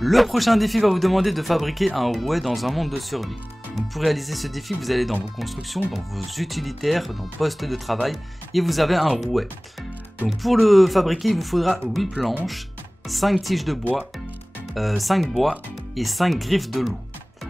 Le prochain défi va vous demander de fabriquer un rouet dans un monde de survie. Pour réaliser ce défi, vous allez dans vos constructions, dans vos utilitaires, dans postes de travail, et vous avez un rouet. Donc pour le fabriquer, il vous faudra 8 planches, 5 tiges de bois, 5 euh, bois et 5 griffes de loup.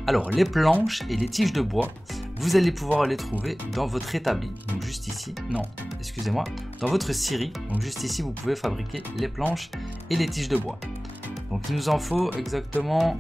Alors les planches et les tiges de bois, vous allez pouvoir les trouver dans votre établi, donc juste ici, non, excusez-moi, dans votre scierie, donc juste ici vous pouvez fabriquer les planches et les tiges de bois. Donc il nous en faut exactement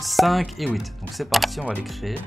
5 et 8. Donc c'est parti, on va les créer.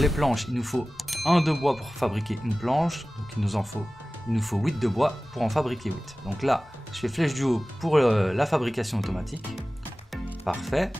les planches, il nous faut 1 de bois pour fabriquer une planche. Donc il nous en faut, il nous faut 8 de bois pour en fabriquer 8. Donc là, je fais flèche du haut pour euh, la fabrication automatique. Parfait.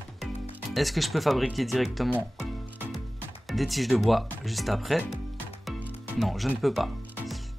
Est-ce que je peux fabriquer directement des tiges de bois juste après? Non, je ne peux pas.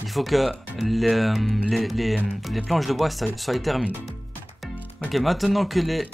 Il faut que les, les planches de bois soient terminées. Ok, maintenant que les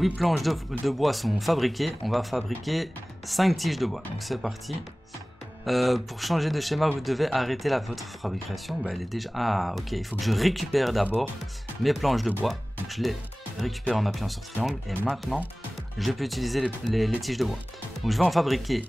8 planches de, bois sont fabriquées, on va fabriquer 5 tiges de bois. Donc c'est parti. Euh, pour changer de schéma, vous devez arrêter la, votre fabrication. Bah, elle est déjà... Ah, ok. Il faut que je récupère d'abord mes planches de bois. Donc je les récupère en appuyant sur triangle. Et maintenant, je peux utiliser les, les tiges de bois. Donc je vais en fabriquer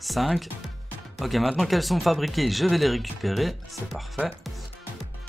5. Ok, maintenant qu'elles sont fabriquées, je vais les récupérer. C'est parfait.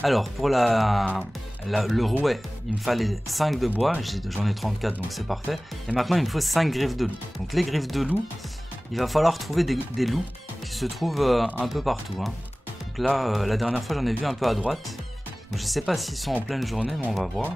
Alors, pour la, le rouet, il me fallait 5 de bois, j'en ai, 34 donc c'est parfait. Et maintenant il me faut 5 griffes de loup. Donc les griffes de loup, il va falloir trouver des, loups qui se trouvent euh, un peu partout. Hein. Donc là, euh, la dernière fois j'en ai vu un peu à droite. je ne sais pas s'ils sont en pleine journée, mais on va voir.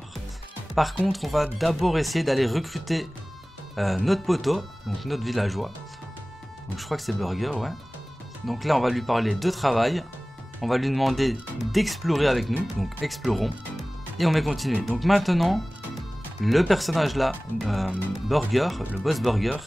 Par contre, on va d'abord essayer d'aller recruter euh, notre poteau, donc notre villageois. Donc je crois que c'est Burger, ouais. Donc là, on va lui parler de travail. On va lui demander d'explorer avec nous, donc explorons et on met continuer. Donc maintenant, le personnage là, euh, Burger, le boss Burger,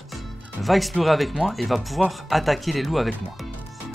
va explorer avec moi et va pouvoir attaquer les loups avec moi.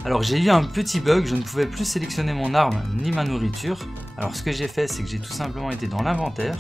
Alors j'ai eu un petit bug, je ne pouvais plus sélectionner mon arme ni ma nourriture. Alors ce que j'ai fait, c'est que j'ai tout simplement été dans l'inventaire,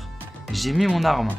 j'ai mis mon arme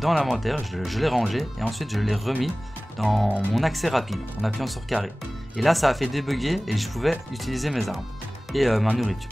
dans l'inventaire, je, l'ai rangé et ensuite je l'ai remis dans mon accès rapide en appuyant sur carré. Et là ça a fait débugger et je pouvais utiliser mes armes et euh, ma nourriture.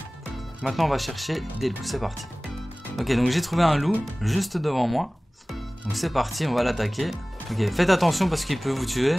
Maintenant on va chercher des loups, c'est parti. Ok, donc j'ai trouvé un loup juste devant moi. Donc c'est parti, on va l'attaquer. Ok, faites attention parce qu'il peut vous tuer.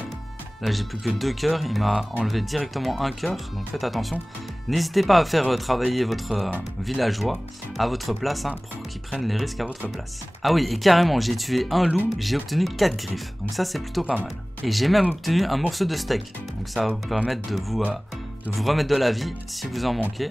Là, j'ai plus que deux cœurs. Il m'a enlevé directement un cœur. Donc faites attention. N'hésitez pas à faire euh, travailler votre euh, villageois à votre place hein, pour qu'il prenne les risques à votre place. Ah oui, et carrément, j'ai tué un loup. J'ai obtenu 4 griffes. Donc ça, c'est plutôt pas mal. Et j'ai même obtenu un morceau de steak. Donc ça va vous permettre de vous, euh, de vous remettre de la vie si vous en manquez.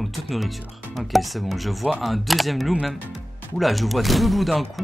Comme toute nourriture. Ok, c'est bon. Je vois un deuxième loup même. Oula, je vois deux loups d'un coup.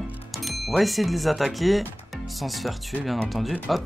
On va essayer de les attaquer sans se faire tuer, bien entendu. Hop.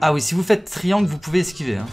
Ah oui, si vous faites triangle, vous pouvez esquiver. Hein.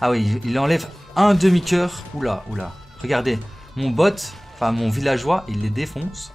Ah oui, il enlève un demi-coeur. Oula, oula. Regardez, mon bot, enfin mon villageois, il les défonce.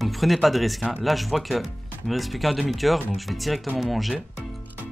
Donc prenez pas de risque. Hein. Là, je vois que il me reste plus qu'un demi-coeur, donc je vais directement manger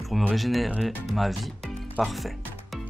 pour me régénérer ma vie. Parfait.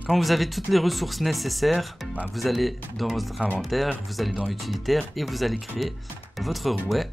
Quand vous avez toutes les ressources nécessaires, bah, vous allez dans votre inventaire, vous allez dans utilitaire et vous allez créer votre rouet.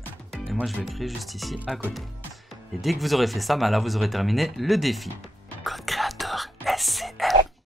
Et moi, je vais créer juste ici à côté. Et dès que vous aurez fait ça, bah, là, vous aurez terminé le défi. Code créateur SC